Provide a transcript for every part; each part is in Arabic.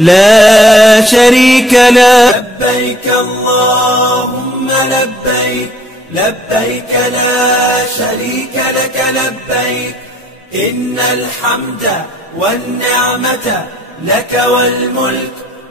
لا شريك لك لبيك اللهم لبيك. لبيك لا شريك لك لبيك. إن الحمد والنعمة لك والملك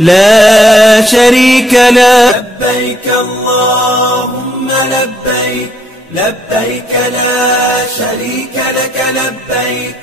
لا شريك له. لبيك اللهم لبيك. لبيك لا شريك لك لبيك.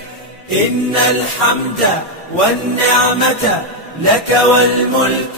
إن الحمد والنعمة لك والملك.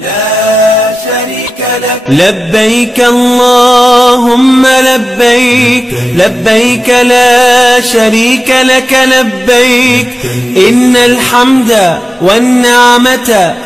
لا شريك لك. لبيك اللهم لبيك. لبيك لا شريك لك لبيك. إن الحمد والنعمة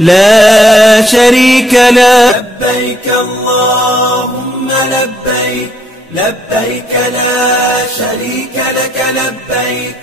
لا شريك له. لبيك اللهم لبيك. لبيك لا شريك لك لبيك.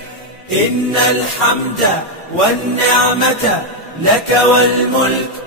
إن الحمد والنعمة لك والملك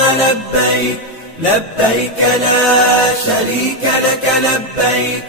لبيك لبيك لا شريك لك لبيك.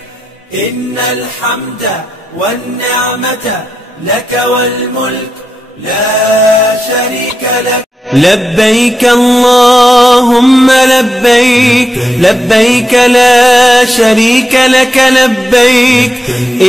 إن الحمد والنعمة لك والملك لا شريك لك. لبيك اللهم لبيك لبيك لا شريك لك لبيك.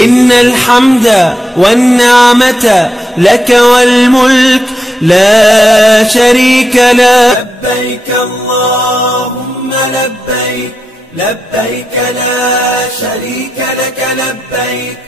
إن الحمد والنعمة لك والملك لا شريك لك لبيك اللهم لبيك لبيك لا شريك لك لبيك.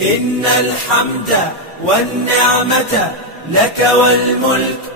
إن الحمد والنعمة لك والملك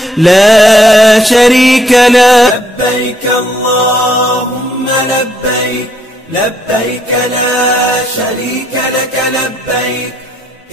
لا شريك لك لبيك اللهم لبيك. لبيك لا شريك لك. لبيك.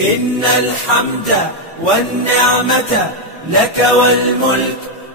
إن الحمد والنعمة لك والملك.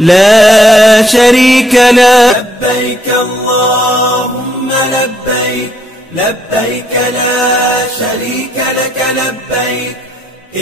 لا شريك لك لبيك اللهم لبيك. لبيك لا شريك لك. لبيك.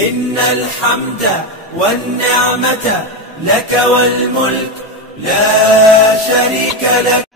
إن الحمد والنعمة لك والملك. لا شريك لك.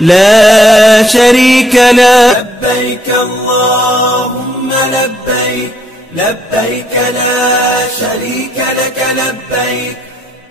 لا شريك له. لبيك اللهم لبيك. لبيك لا شريك لك لبيك.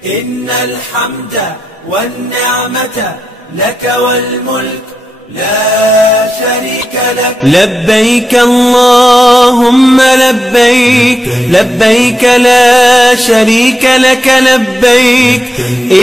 إن الحمد والنعمة لك والملك. لا شريك لك. لبيك اللهم لبيك. لبيك لا شريك لك لبيك.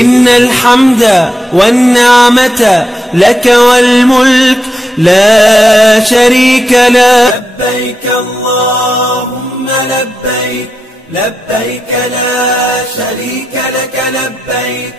إن الحمد والنعمة لك والملك لا شريك له. لبيك اللهم لبيك لبيك لا شريك لك لبيك.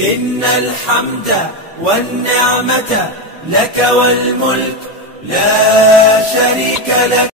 إن الحمد والنعمة لك والملك لا شريك لك.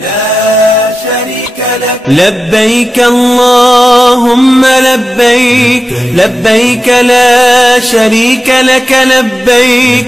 لا شريك لك. لبيك اللهم لبيك. لبيك لا شريك لك. لبيك.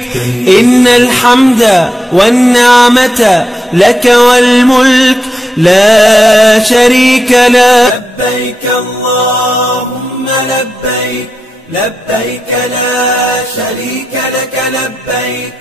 إن الحمد والنعمة لك والملك. لا شريك له لبيك اللهم لبيك. لبيك لا شريك لك. لبيك.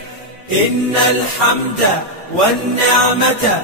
إن الحمد والنعمة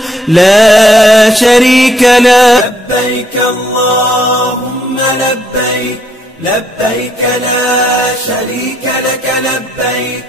لا شريك له. لبيك اللهم لبيك. لبيك لا شريك لك لبيك.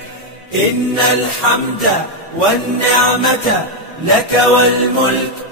إن الحمد والنعمة لك والملك.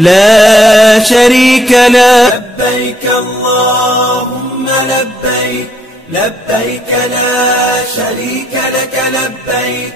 لا شريك لك لبيك اللهم لبيك. لبيك لا شريك لك لبيك.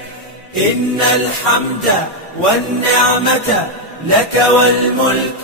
إن الحمد والنعمة لك والملك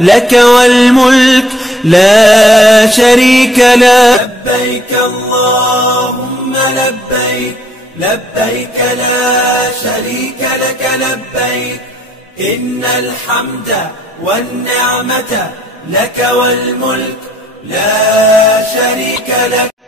لك والملك لا شريك لك لبيك اللهم لبيك لبيك لا شريك لك لبيك. إن الحمد والنعمة لك والملك لا شريك لك.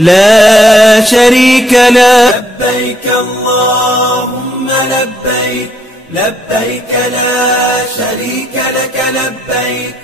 لا شريك لك لبيك اللهم لبيك لبيك لا شريك لك لبيك.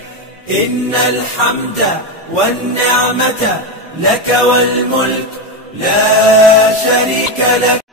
إن الحمد والنعمة لك والملك لا شريك لك.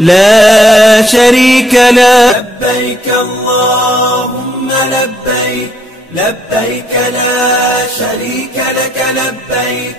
لا شريك له. لبيك اللهم لبيك. لبيك لا شريك لك لبيك.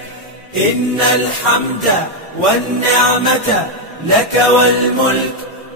إن الحمد والنعمة لك والملك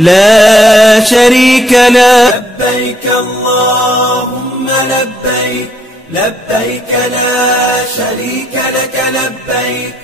لا شريك له. لبيك اللهم لبيك. لبيك لا شريك لك لبيك.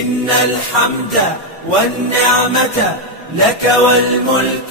إن الحمد والنعمة لك والملك.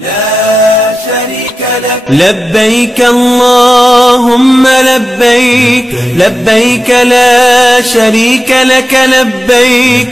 لا شريك لك. لبيك اللهم لبيك. لبيك لا شريك لك لبيك.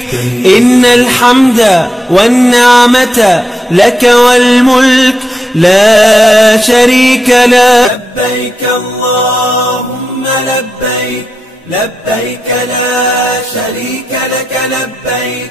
إن الحمد والنعمة لك والملك لا شريك لك لبيك اللهم لبيك لبيك لا شريك لك لبيك.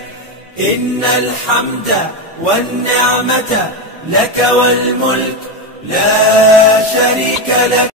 إن الحمد والنعمة لك والملك لا شريك لك.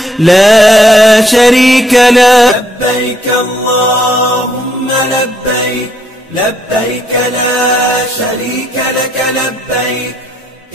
لا شريك لك لبيك اللهم لبيك. لبيك لا شريك لك. لبيك.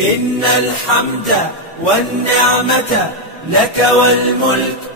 إن الحمد والنعمة لك والملك.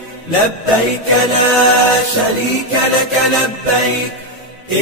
لبيك لا شريك لك لبيك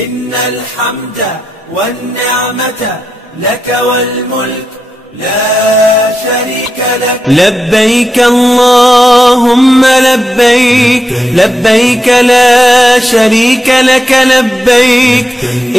إن الحمد والنعمة لك والملك لا شريك لك. لبيك اللهم لبيك لبيك لا شريك لك لبيك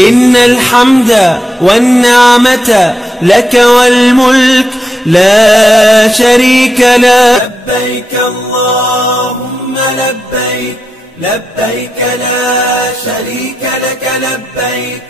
إن الحمد والنعمة لك والملك لا شريك لك لبيك اللهم لبيك. لبيك لا شريك لك. لبيك.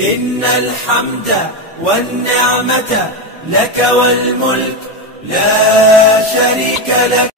إن الحمد والنعمة لك والملك. لا شريك لك.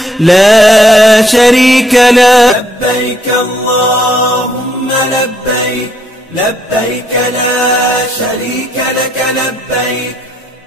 لا شريك له. لبيك اللهم لبيك. لبيك لا شريك لك. لبيك.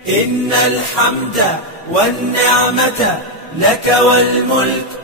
إن الحمد والنعمة لك والملك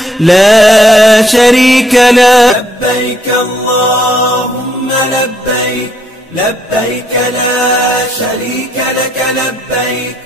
لا شريك لك لبيك اللهم لبيك لبيك لا شريك لك لبيك.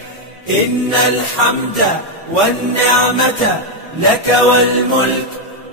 إن الحمد والنعمة لك والملك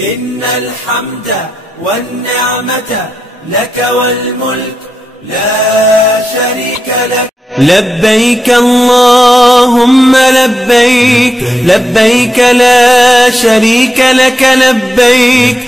إن الحمد والنعمة لك والملك لا شريك لك. لبيك اللهم لبيك لبيك لا شريك لك لبيك.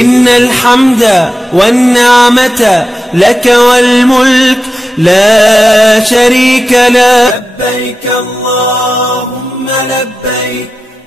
إن الحمد والنعمة لك والملك لا شريك لك. لبيك اللهم لبيك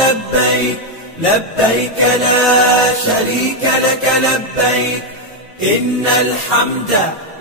لبيك لبيك لا شريك لك لبيك. إن الحمد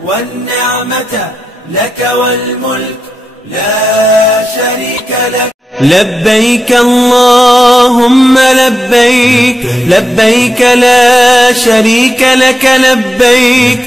والنعمة لك والملك لا شريك لك. لبيك اللهم لبيك لبيك لا شريك لك لبيك.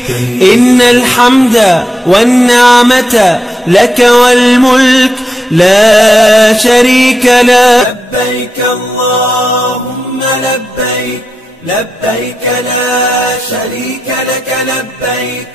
إن الحمد والنعمة لك والملك لا شريك لك لبيك اللهم لبيك. لبيك لا شريك لك لبيك.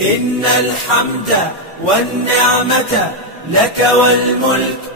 إن الحمد والنعمة لك والملك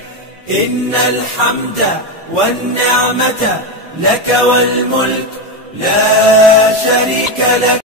إن الحمد والنعمة لك والملك لا شريك لك.